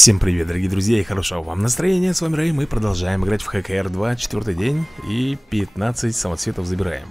Всем привет, дорогие друзья, и хорошего вам настроения. С вами Рэй, мы продолжаем играть в ХКР 2, четвертый день, и 15 самоцветов забираем.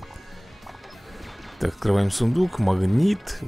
Так, открываем сундук, магнит,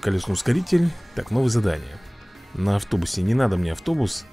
колесный ускоритель. Так, новое задание. На автобусе, не надо мне автобус.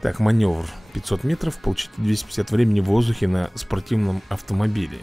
Так, маневр, 500 метров, получите 250 времени в воздухе на спортивном автомобиле.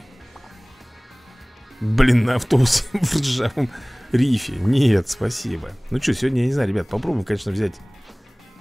Блин, на автобусе в ржавом рифе. Нет, спасибо. Ну что, сегодня, я не знаю, ребят, попробуем, конечно, взять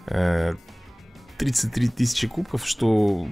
33 э, тысячи кубков, что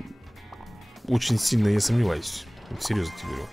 очень сильно я сомневаюсь. Серьезно тебе говорю.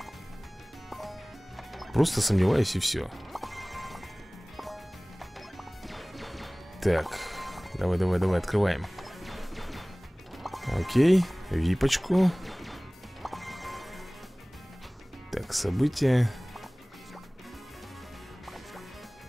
Просто сомневаюсь и все. Так, давай, давай, давай, открываем. Окей, випочку. Так, события.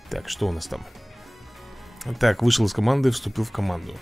Так, что у нас там? Так, вышел из команды, вступил в команду.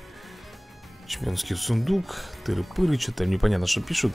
Чемпионский сундук Тыры-пыры, что-то непонятно, что пишут.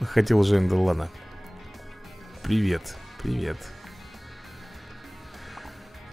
Хотел да ладно Привет, привет.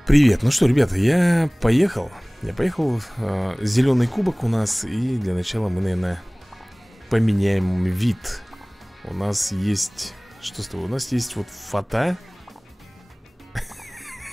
Привет, ну что, ребята, я поехал. Я поехал, э, зеленый кубок у нас И для начала мы, наверное, поменяем вид. У нас есть, что с тобой, у нас есть вот фата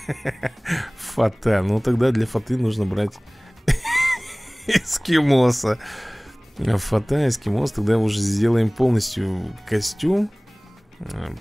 Фата. Ну тогда для фаты нужно брать эскимоса. Фата, эскимос. Тогда уже сделаем полностью костюм. Э,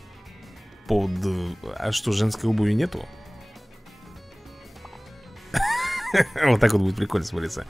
под... А что, женской обуви нету? Вот так вот будет прикольно смотреться.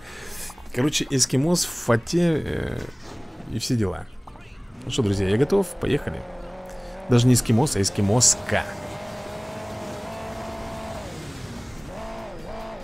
Короче, эскимос в фате э, и все дела. Ну что, друзья, я готов. Поехали. Даже не эскимос, а эскимоска.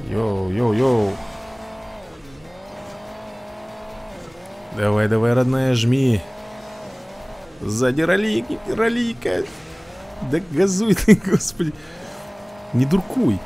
Йоу, йоу, йоу. Давай, давай, родная, жми. Сзади ролики, ролика. Да газуй ты, господи. Не дуркуй.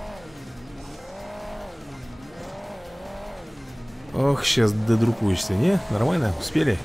Ох, сейчас додрукуешься, не? Нормально? Успели?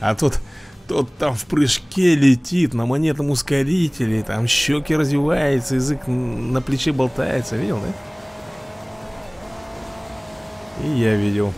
А тот, тот там в прыжке летит на монетном ускорителе, там щеки развиваются, язык на плече болтается, видел, да? И я видел.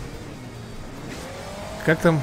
Как там?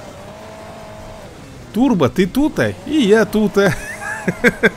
Турбо, ты тута, и я тута.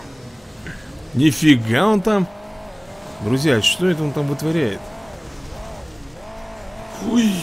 Нифига он там. Друзья, что это он там вытворяет? Ой,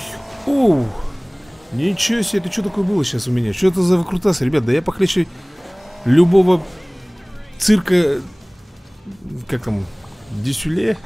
оу. Ничего себе, это что такое было сейчас у меня? Что это за выкрутасы, ребят? Да я похлеще любого цирка... Как там? Десюле?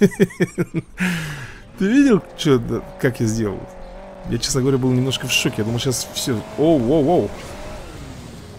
Ты видел, что, как я сделал? Я, честно говоря, был немножко в шоке. Я думал, сейчас все... Оу, оу, оу.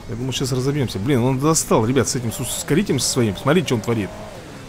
Я думал, сейчас разобьемся. Блин, он достал, ребят, с этим с ускорителем своим. Смотри, что он творит.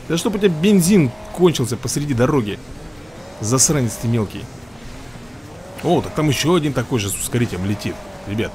Да чтобы у тебя бензин кончился посреди дороги. Засранец ты мелкий. О, так там еще один такой же с ускорителем летит. Ребят.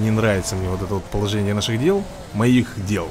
Не нравится мне вот это вот положение наших дел. Моих дел.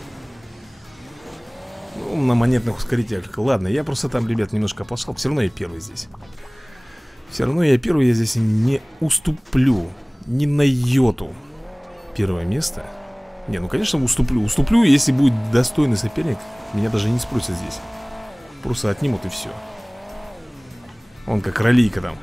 Ну, на монетных ускорителях Ладно, я просто там, ребят, немножко оплошал Все равно я первый здесь Все равно я первый, я здесь не уступлю Ни на йоту. Первое место? Не, ну, конечно, уступлю. Уступлю, если будет достойный соперник Меня даже не спросят здесь. Просто отнимут и все Он как ролейка там.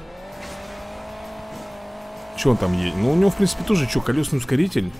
Что он там едет? Ну, у него, в принципе, тоже, что, колесный ускоритель?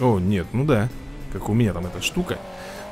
О, нет, ну да Как у меня там эта штука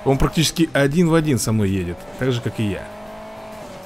он практически один в один со мной едет Так же, как и я.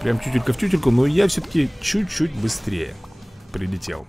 Прям тютелька в тютельку Но я все-таки чуть-чуть быстрее Прилетел.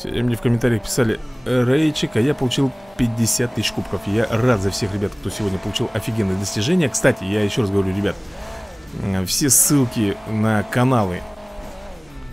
Сегодня мне в комментариях писали Рейчик, а я получил 50 тысяч кубков. Я рад за всех ребят, кто сегодня получил офигенные достижения Кстати, я еще раз говорю, ребят Все ссылки на каналы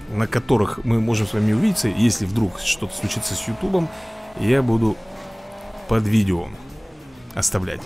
На которых мы можем с вами увидеться Если вдруг что-то случится с ютубом Я буду под видео оставлять.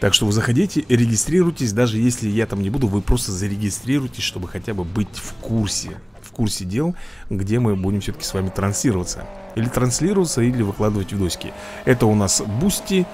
Так что вы заходите, регистрируйтесь, даже если я там не буду, вы просто зарегистрируйтесь, чтобы хотя бы быть в курсе, в курсе дел, где мы будем все-таки с вами транслироваться. Или транслироваться, или выкладывать видосики. Это у нас Boosty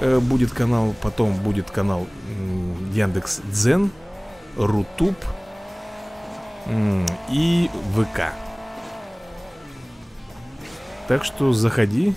э, будет канал, потом будет канал э, Яндекс Дзен, Рутуб э, и ВК. Так что заходи,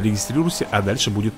Регистрируйся, а дальше будет...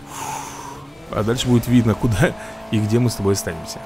А дальше будет видно, куда и где мы с тобой останемся.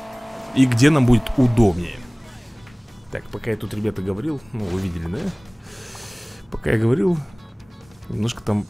И где нам будет удобнее. Так, пока я тут, ребята, говорил, ну, вы видели, да? Пока я говорил, немножко там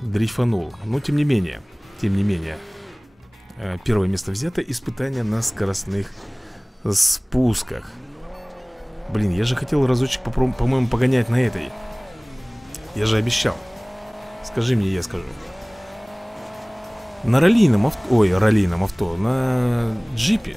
дрейфанул. Но, тем не менее, тем не менее, э, первое место взято. Испытание на скоростных спусках. Блин, я же хотел разочек, по-моему, погонять на этой. Я же обещал. Скажи мне, я скажу. На раллийном авто... Ой, раллийном авто. На джипе.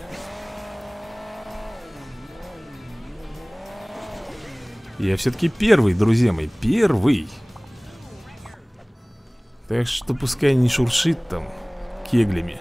Я все-таки первый, друзья мои. Первый. Так что пускай не шуршит там кеглями.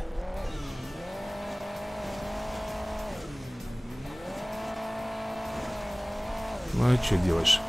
Ну а что делаешь?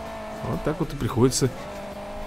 Вот так вот и приходится...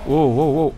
Оу, оу, оу.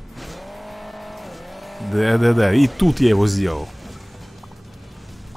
Да-да-да, и тут я его сделал.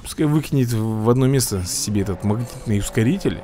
Пускай выкинет в одно место себе этот магнитный ускоритель.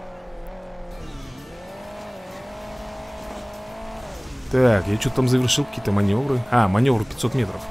Так, я что-то там завершил какие-то маневры. А, маневр 500 метров.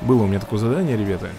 Было у меня такое задание, ребята.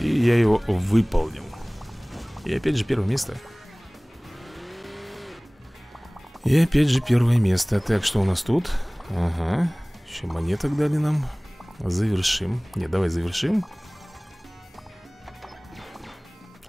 И я его выполнил. И опять же первое место. И опять же первое место. Так, что у нас тут? Ага, еще монеток дали нам Завершим Нет, давай завершим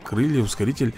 Крылья, ускоритель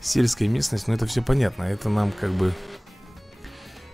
Сельская местность, но это все понятно Это нам как бы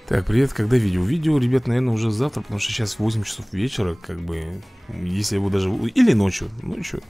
так, привет, когда видео? Видео, ребят, наверное, уже завтра, потому что сейчас 8 часов вечера, как бы, если его даже... Или ночью, ночью,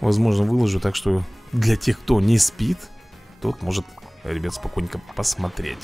возможно, выложу, так что для тех, кто не спит, тот может, ребят, спокойненько посмотреть.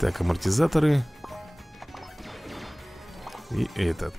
Так, амортизаторы. И этот.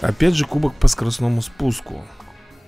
Опять же, кубок по скоростному спуску.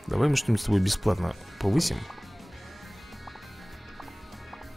Давай мы что-нибудь с тобой бесплатно повысим.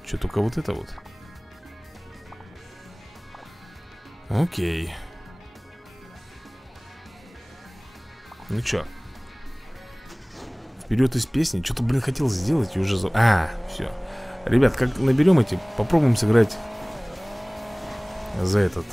Что, только вот это вот? Окей. Ну чё? Вперед из песни. Что-то, блин, хотел сделать и уже... А, все. Ребят, как наберем эти, попробуем сыграть за этот...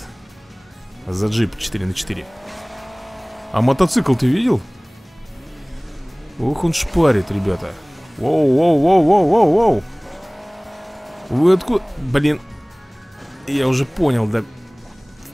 За джип 4 на 4. А мотоцикл ты видел? Ох, он шпарит, ребята. Воу, воу, воу, воу, воу, воу. Вы откуда... Блин. Я уже понял, да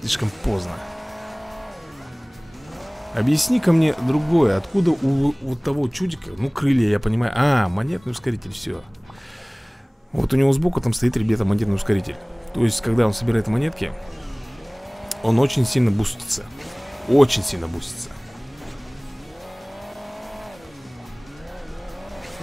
Слишком поздно Объясни-ка мне другое Откуда у вот того чудика Ну, крылья, я понимаю А, монетный ускоритель, все Вот у него сбоку там стоит, ребята, монетный ускоритель То есть, когда он собирает монетки Он очень сильно бустится. Очень сильно бустится.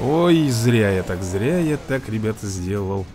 Ой, зря я так, зря я так, ребята, сделал.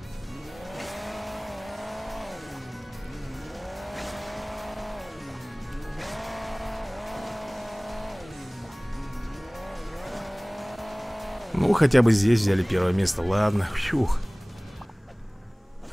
Ну, хотя бы здесь взяли первое место Ладно, фух.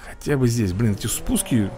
Хотя бы здесь, блин, эти спуски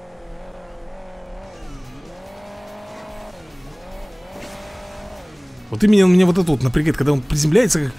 Вот именно меня вот это вот напрягает Когда он приземляется как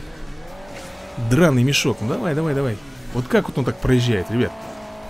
Драный мешок. Ну давай, давай, давай. Вот как вот он так проезжает, ребят?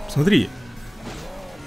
Смотри.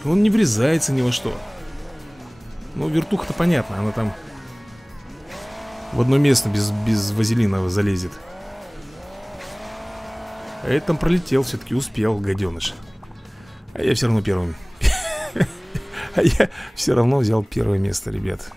Он не врезается ни во что. Ну, вертуха-то понятно Она там в одно место без, без вазелина залезет. А это там пролетел, все-таки успел, гаденыш А я все равно первым. А я все равно взял первое место, ребят.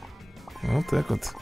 Вот так вот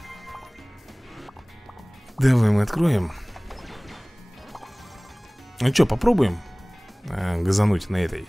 Давай мы откроем Ну что, попробуем а, Газануть на этой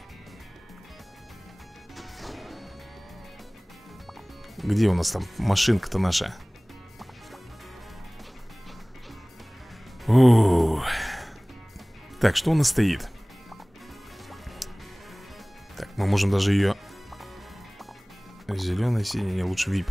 Где у нас там машинка-то наша? Ух так, что у нас стоит? Так, мы можем даже ее Зеленая, синяя, лучше VIP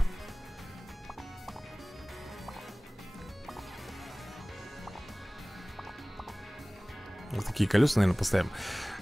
такие колеса, наверное, поставим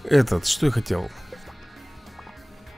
Этот, что я хотел?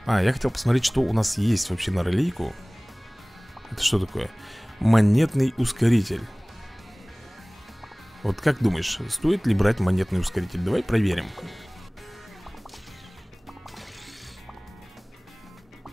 А, я хотел посмотреть, что у нас есть вообще на релейку Это что такое? Монетный ускоритель вот как думаешь, стоит ли брать монетный ускоритель? Давай проверим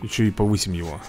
Еще и повысим его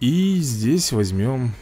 И здесь возьмем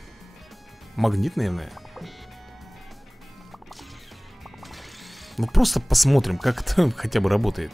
магнит, наверное. Ну просто посмотрим, как это хотя бы работает.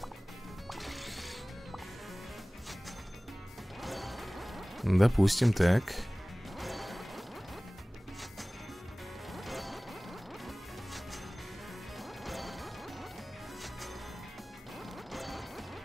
Допустим, так.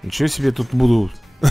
Ничего себе тут буду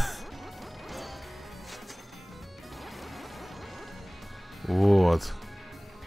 Вот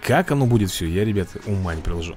Как оно будет все, я, ребят, ума не приложу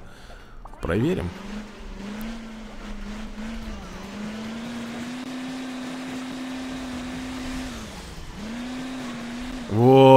Проверим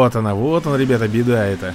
Вот она, вот она, ребята, беда это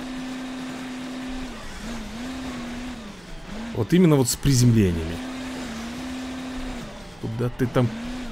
Вот именно вот с приземлениями. Куда ты там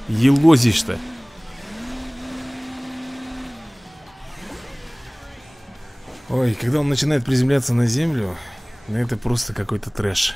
елозишь-то? Ой, когда он начинает приземляться на землю Это просто какой-то трэш.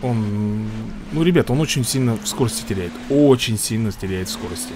Он... Ну, ребят, он очень сильно в скорости теряет. Очень сильно теряет в скорости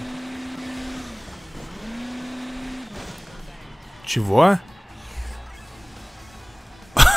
Чего?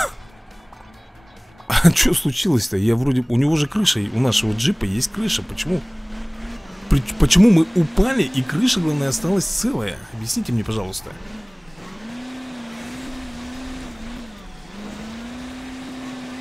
А что случилось-то? Я вроде... У него же крыша, у нашего джипа есть крыша Почему? Почему мы упали и крыша, главное, осталась целая? Объясните мне, пожалуйста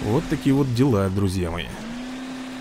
Вот такие вот дела, друзья мои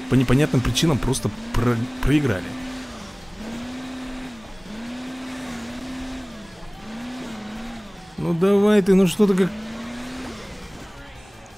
По непонятным причинам просто про... проиграли Ну давай ты, ну что ты как...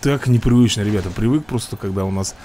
Так непривычно, ребята. Привык просто, когда у нас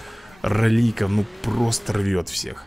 ролика, ну просто рвет всех.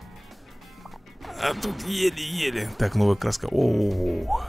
А тут еле-еле. Так, новая краска. О, -о, О,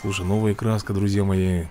Слушай, новая краска, друзья мои.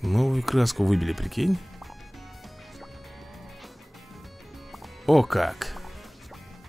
Новую краску выбили, прикинь. О как.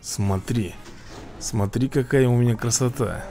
Смотри. Смотри, какая у меня красота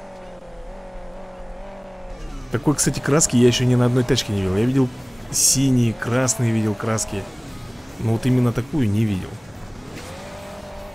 такой, кстати, краски я еще ни на одной тачке не видел Я видел синие, красные видел краски Но вот именно такую не видел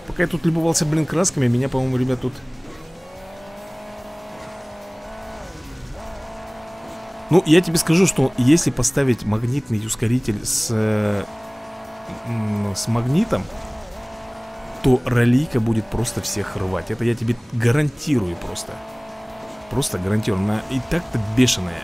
Пока я тут любовался, блин, красками Меня, по-моему, ребят, тут Ну, я тебе скажу, что если поставить магнитный ускоритель с, с магнитом, то ролейка будет просто всех рвать. Это я тебе гарантирую просто. Просто гарантирую. Она и так-то бешеная.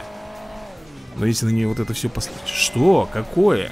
Но если на нее вот это все поставить... Что? Какое?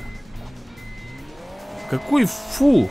Какой фул?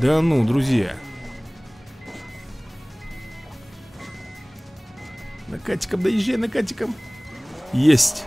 Да ну, друзья. Накатиком доезжай, накатиком. Есть.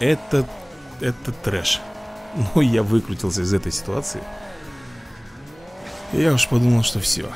Это... Это трэш. Ну, я выкрутился из этой ситуации. Я уж подумал, что все.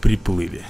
Приплыли.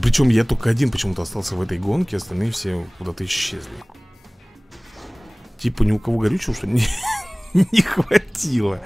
Причем я только один почему-то остался в этой гонке, остальные все куда-то исчезли. Типа ни у кого горючего, что ли, не, хватило.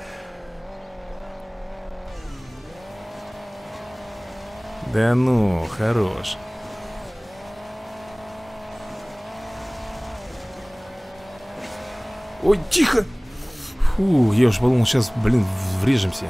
Да ну, хорош. Ой, тихо! Фу, я уж подумал, сейчас, блин, врежемся.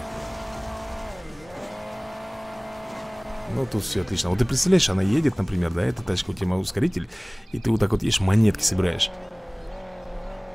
Ну, тут все отлично. Вот ты представляешь, она едет, например, да, эта тачка у тебя ускоритель, и ты вот так вот едешь, монетки собираешь.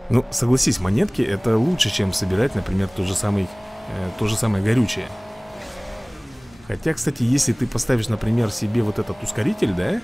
Ну, согласись, монетки это лучше, чем собирать, например, тот же самый, э, то же самое горючее. Хотя, кстати, если ты поставишь, например, себе вот этот ускоритель, да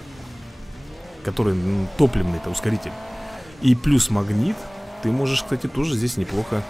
Который ну, топливный-то ускоритель И плюс магнит Ты можешь, кстати, тоже здесь неплохо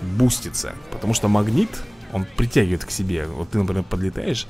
буститься Потому что магнит, он притягивает к себе Вот ты, например, подлетаешь,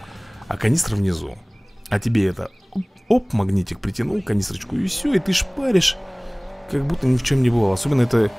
а канистра внизу. А тебе это, оп, магнитик притянул канистрочку И все, и ты шпаришь Как будто ни в чем не было Особенно это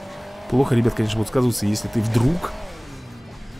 плохо, ребят, конечно, будет сказываться Если ты вдруг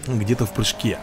где-то в прыжке.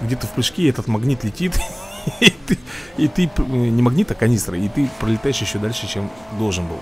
Где-то в прыжке этот магнит летит и ты, и ты, э, не магнит, а канистра И ты пролетаешь еще дальше, чем должен был.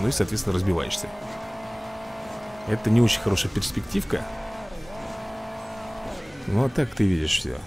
Ну и, соответственно, разбиваешься. Это не очень хорошая перспективка. Ну а так ты видишь все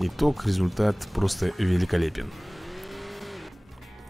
Итог, результат просто великолепен.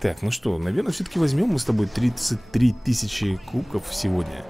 Так, ну что, наверное, все-таки возьмем мы с тобой 33 тысячи кубков сегодня.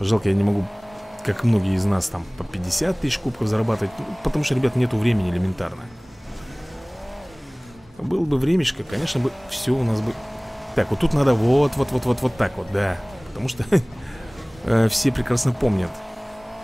Жалко, я не могу, как многие из нас, там по 50 тысяч кубков зарабатывать ну, Потому что, ребят, нету времени элементарно. Было бы времечко, конечно бы все у нас бы... Так, вот тут надо вот-вот-вот-вот вот так вот, да Потому что э, все прекрасно помнят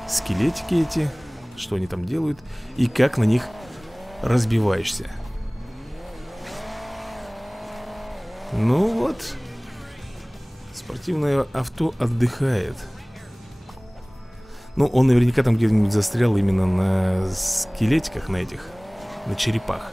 Скелетики эти Что они там делают И как на них разбиваешься. Ну вот. Спортивное авто отдыхает. Ну, он наверняка там где-нибудь застрял именно на скелетиках, на этих На черепах.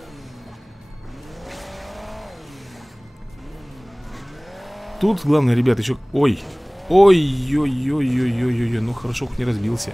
Тут главное, ребят, еще... Ой! Ой-ой-ой-ой-ой-ой-ой Ну, хорошо, хоть не разбился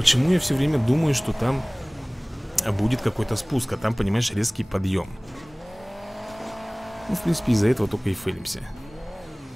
Почему я все время думаю, что там будет какой-то спуск, а там, понимаешь, резкий подъем ну, в принципе, из-за этого только и фейлимся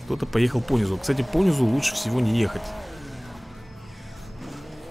Кто-то поехал по Кстати, по лучше всего не ехать.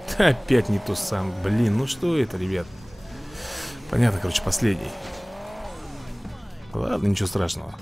Опять не то сам. Блин, ну что это, ребят? Понятно, короче, последний. Ладно, ничего страшного.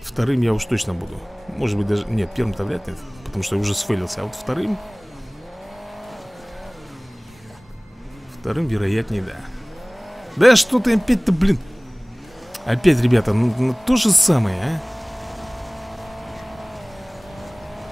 Вторым я уж точно буду. Может быть даже... Нет, первым-то вряд ли Потому что я уже сфейлился А вот вторым... Вторым, вероятнее, да Да что ты опять-то, блин Опять, ребята, ну, ну то же самое, а?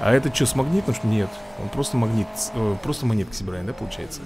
А это что, с магнитом? Нет, он просто магнит, э, просто монетки собирает, да, получается?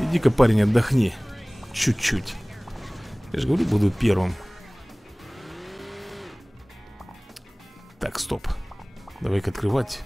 Иди-ка, парень, отдохни Чуть-чуть Я же говорю, буду первым Так, стоп. Давай-ка открывать.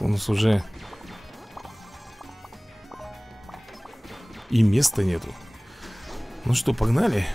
У нас уже И места нету. Ну что, погнали?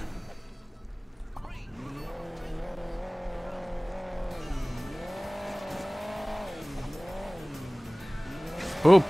Оп.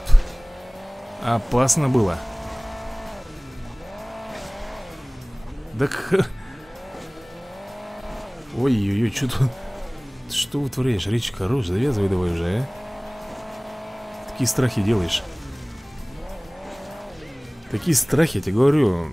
Опасно было. Так Ой-ой-ой, что тут... Что вытворяешь, речь хорош, завязывай давай уже, а? Такие страхи делаешь. Такие страхи, я тебе говорю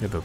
Этот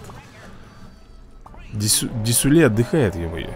Дису... Дисуле отдыхает, ё-моё.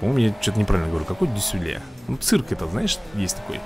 По-моему, я что-то неправильно говорю. Какой Дисуле? Ну, цирк это, знаешь, есть такой.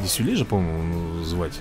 Дисуле же, по-моему, звать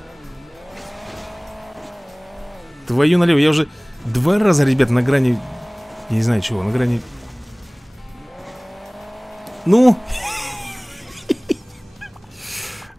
Твою налево, я уже Два раза, ребят, на грани... Я не знаю чего, на грани... Ну!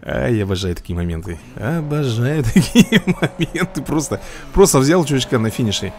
А, я обожаю такие моменты. Обожаю такие моменты. Просто, просто взял чувачка на финише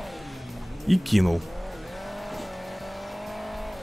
И кинул.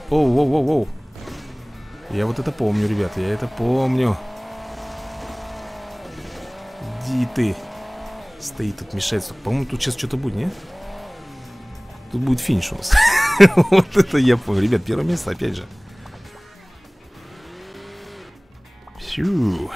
Оу, оу, оу, оу. Я вот это помню, ребята, я это помню. Иди ты. Стоит тут, мешается. По-моему, тут сейчас что-то будет, не? Тут будет финиш у нас. Вот это я помню Ребят, первое место опять же. Фью.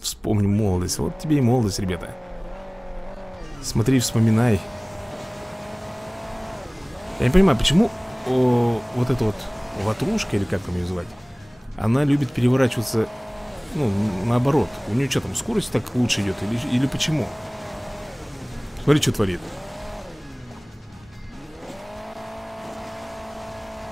Вспомню молодость. Вот тебе и молодость, ребята. Смотри, вспоминай. Я не понимаю, почему о, Вот эта вот ватрушка Или как там ее звать Она любит переворачиваться Ну, наоборот. У нее что там, скорость так лучше идет Или, или почему? Смотри, что творит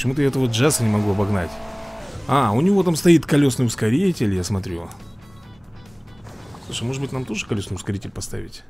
Почему-то я этого джаза не могу обогнать. А, у него там стоит колесный ускоритель, я смотрю. Слушай, может быть нам тоже колесный ускоритель поставить?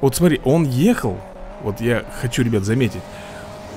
Вот смотри, он ехал Вот я хочу, ребят, заметить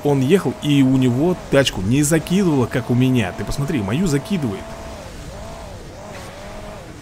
Он ехал, и у него тачку не закидывало, как у меня. Ты посмотри, мою закидывает.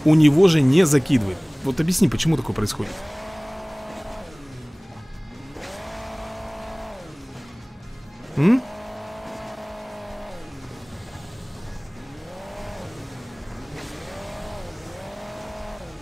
У него же не закидывает. Вот объясни, почему такое происходит? М?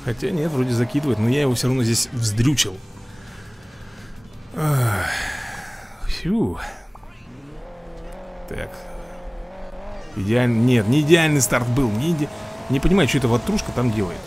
Хотя нет, вроде закидывает, но я его все равно здесь вздрючил. Фью. Так. Идеальный... Нет, не идеальный старт был. Не, иде... не понимаю, что эта ватрушка там делает.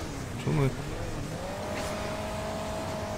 Что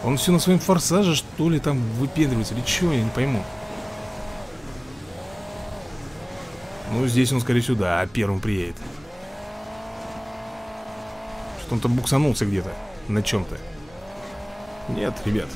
он... Все на своем форсаже, что ли, там выпендривается? Или что, я не пойму. Ну, здесь он, скорее всего, да, первым приедет Что он там буксанулся где-то На чем-то Нет, ребят.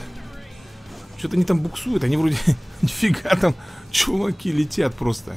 Что-то они там буксуют Они вроде нифига там Чуваки летят просто.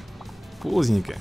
Поздненько.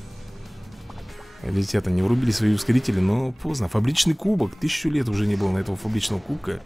Летят они, врубили свои ускорители Но поздно, фабричный кубок. Тысячу лет уже не было на этого фабричного кубка.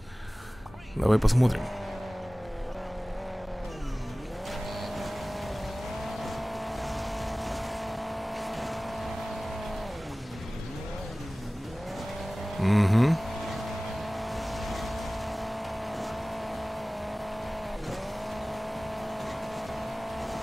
Давай посмотрим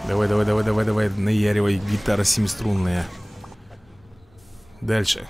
Давай, давай, давай, давай, давай, наяривай, гитара семиструнная. Дальше.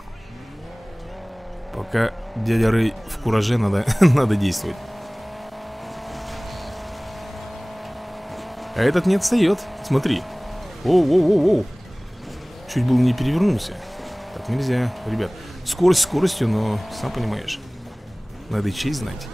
Пока дядя Рэй в кураже, надо, надо действовать. А этот не отстает, смотри. Оу-оу-оу-оу. Чуть было не перевернулся. Так нельзя, ребят. Скорость скоростью, но сам понимаешь. Надо и честь знать.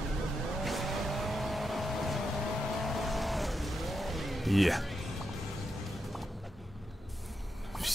Е. Yeah.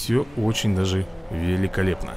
Все очень даже великолепно.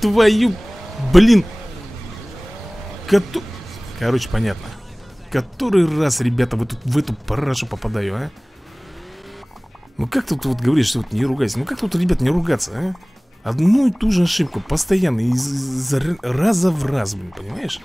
Твою, блин. Коту... Короче, понятно. Который раз, ребята, в эту, в эту парашу попадаю, а? Ну как тут вот говоришь, что вот не ругайся? Ну как тут, ребят, не ругаться, а? Одну и ту же ошибку постоянно из, из раза в раз, блин, понимаешь?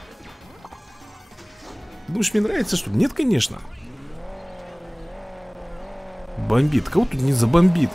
Думаешь, мне нравится, что? Нет, конечно. Бомбит. Кого тут не забомбит?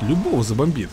Любого забомбит.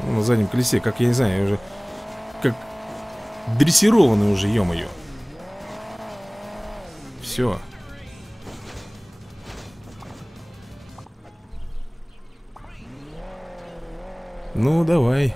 Ну, на заднем колесе, как я не знаю, я уже как дрессированный уже, ё-моё. Все. Ну, давай.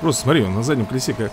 Просто смотри, он на заднем колесе как...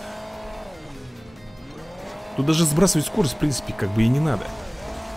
Тут даже сбрасывать скорость, в принципе, как бы и не надо.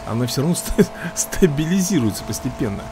Она все равно стабилизируется постепенно.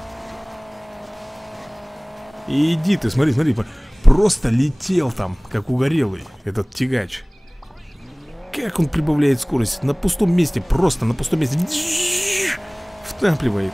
И иди ты, смотри, смотри, просто летел там, как угорелый, этот тягач. Как он прибавляет скорость на пустом месте, просто на пустом месте. Втапливает.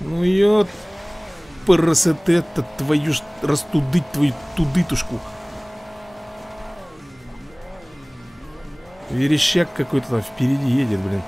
Ну ё... Парасетета, твою ж... Растудыть твою тудытушку. Верещак какой-то там впереди едет, блин.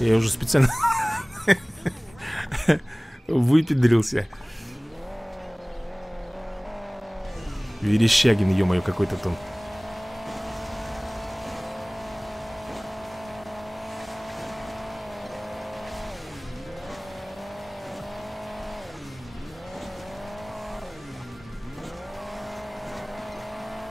Я уже специально... Выпедрился. Верещагин, ё-моё, какой-то там.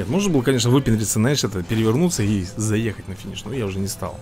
Нет, можно было, конечно, выпендриться, знаешь, это перевернуться и заехать на финиш, но я уже не стал.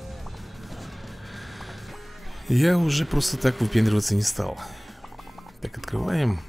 Я уже просто так выпендриваться не стал. Так, открываем.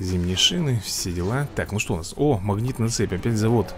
Зимние шины, все дела. Так, ну что у нас? О, магнитная цепь, опять завод.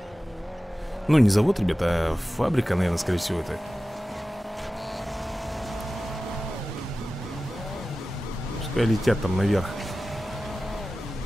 Ну, не завод, ребята, а фабрика, наверное, скорее всего, это. Пускай летят там наверх.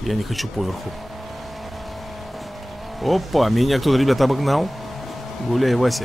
Я не хочу поверху. Опа, меня кто-то, ребята, обогнал. Гуляй, Вася.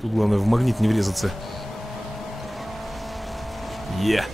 Тут главное в магнит не врезаться. Е.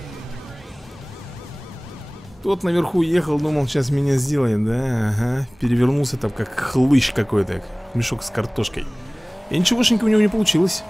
Тот наверху ехал, думал, сейчас меня сделает, да, ага. Перевернулся там как хлыщ какой-то Мешок с картошкой. И ничегошеньки у него не получилось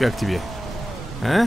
Как тебе? А?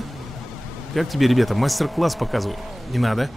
Как тебе, ребята, мастер-класс показываю? Не надо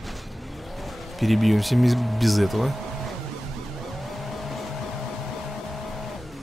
Перебьемся без этого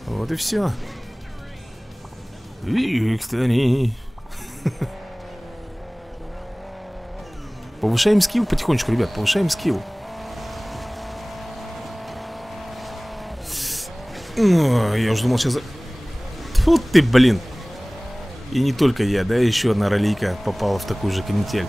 Вот и все Виктори Повышаем скилл потихонечку, ребят Повышаем скилл О, я уже думал сейчас... Фу ты, блин. И не только я, да, еще одна ролейка попала в такую же канитель.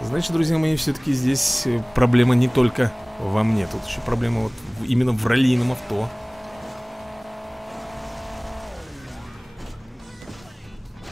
Значит, друзья мои, все-таки здесь э, проблема не только во мне. Тут еще проблема вот именно в ролейном авто.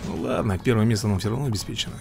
Ну ладно, первое место нам все равно обеспечено.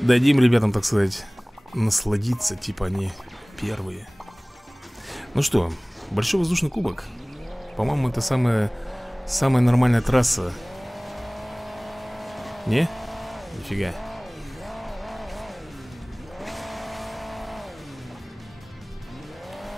Дадим ребятам, так сказать, насладиться, типа они первые. Ну что, большой воздушный кубок. По-моему, это самая, самая нормальная трасса. Не? Нифига.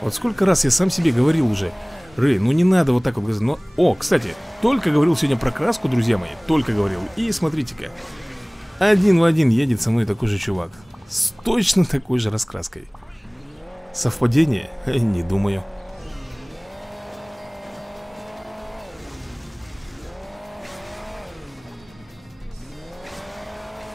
Вот сколько раз я сам себе говорил уже Рэй, ну не надо вот так вот Но, о, кстати, только говорил сегодня про краску, друзья мои Только говорил И смотрите-ка Один в один едет со мной такой же чувак С точно такой же раскраской Совпадение? Не думаю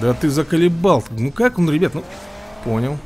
Да ты заколебал. Ну как он, ребят, ну Понял.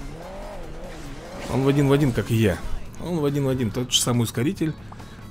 Он в один в один, как и я. Он в один в один, тот же самый ускоритель.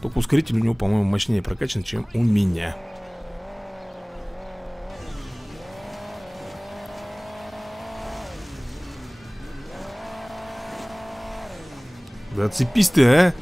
Только ускоритель у него, по-моему, мощнее прокачан, чем у меня. Да цепись ты, а!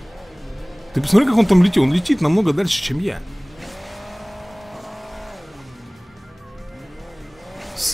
Ты посмотри, как он там летит Он летит намного дальше, чем я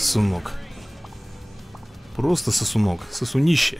Сосунок. Просто сосунок, сосунище.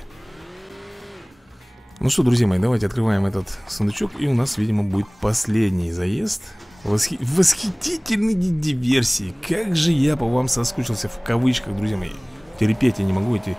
Ну что, друзья мои, давайте открываем этот сундучок И у нас, видимо, будет последний заезд. Восхи... Восхитительные диверсии. Как же я по вам соскучился в кавычках, друзья мои. Терпеть я не могу эти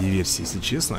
диверсии, если честно.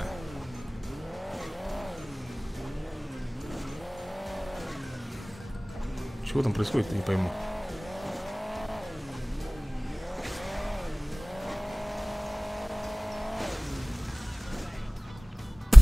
Чего там происходит, не пойму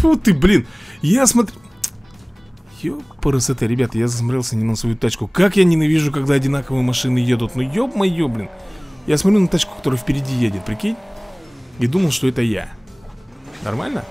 Фу ты, блин. Я смотрю... Ёпарасоте, ребята, я засмотрелся не на свою тачку. Как я ненавижу, когда одинаковые машины едут. Ну ёб-моё, блин. Я смотрю на тачку, которая впереди едет, прикинь. И думал, что это я. Нормально?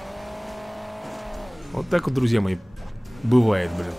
Вот так вот, друзья мои Бывает, блин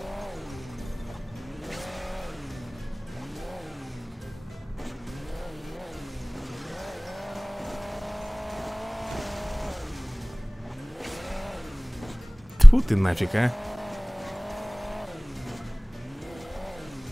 Фу ты нафиг, а.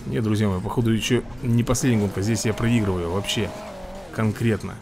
Нет, друзья мои, походу еще не последняя гонка Здесь я проигрываю вообще Конкретно.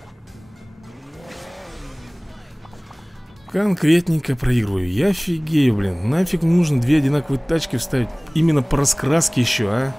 Конкретненько проигрываю. Я офигею, блин. Нафиг нужно две одинаковые тачки вставить Именно по раскраске еще, а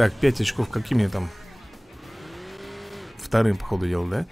Так, 5 очков какими там? Вторым, походу, делал, да?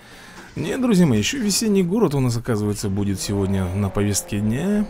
Нет, друзья мои, еще весенний город у нас, оказывается, будет сегодня на повестке дня.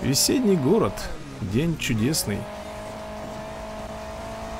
Весенний город. День чудесный.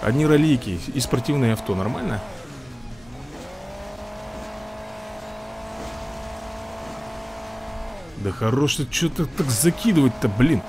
Одни ролики и спортивное авто. Нормально? Да хорош ты что-то так закидывать-то, блин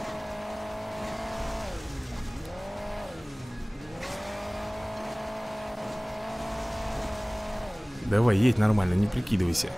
Давай, едь нормально, не прикидывайся.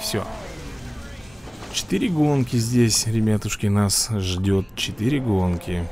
Все Четыре гонки здесь, ребятушки, нас ждет Четыре гонки.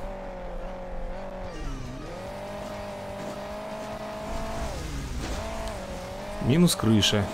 Минус крыша.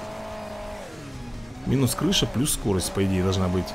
Минус крыша плюс скорость, по идее, должна быть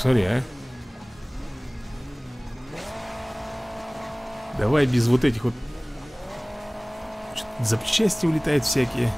Посмотри, а. Давай без вот этих вот. Запчасти улетают всякие.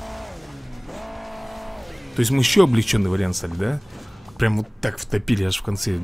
То есть мы еще облегченный вариант стали, да? Прям вот так втопили аж в конце.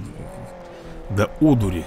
До одури.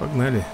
Погнали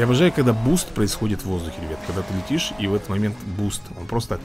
Я обожаю, когда boost происходит в воздухе, ребят Когда ты летишь, и в этот момент boost. Он просто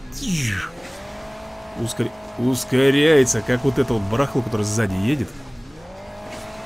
ускор... ускоряется Как вот это вот барахло, которое сзади едет.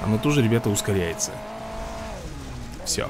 Оно тоже, ребята, ускоряется. Все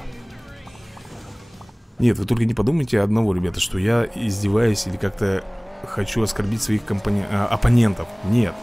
Нет, вы только не подумайте одного, ребята Что я издеваюсь или как-то хочу оскорбить своих компони... а, оппонентов. Нет.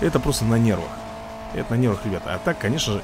Это просто на нервах. Это на нервах, ребята. А так, конечно же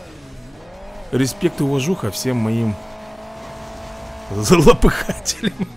Респект и уважуха всем моим Злопыхателем.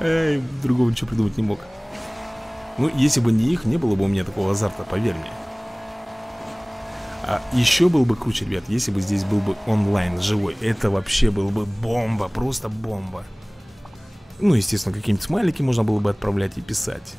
Эй, другого ничего придумать не мог. Ну, если бы не их, не было бы у меня такого азарта, поверь мне. А еще был бы круче, ребят, если бы здесь был бы онлайн, живой. Это вообще был бы бомба, просто бомба. Ну, естественно, какие-нибудь смайлики можно было бы отправлять и писать.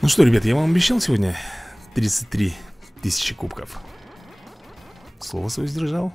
Ну что, ребят, я вам обещал сегодня 33 тысячи кубков. Слово свое сдержал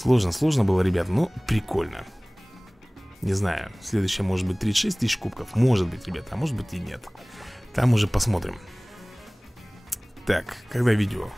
Сложно, сложно было, ребят, но прикольно. Не знаю, следующее может быть 36 тысяч кубков Может быть, ребят, а может быть и нет. Там уже посмотрим. Так, когда видео?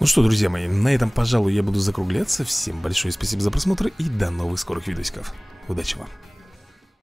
Ну что, друзья мои, на этом, пожалуй, я буду закругляться. Всем большое спасибо за просмотр И до новых скорых видосиков. Удачи вам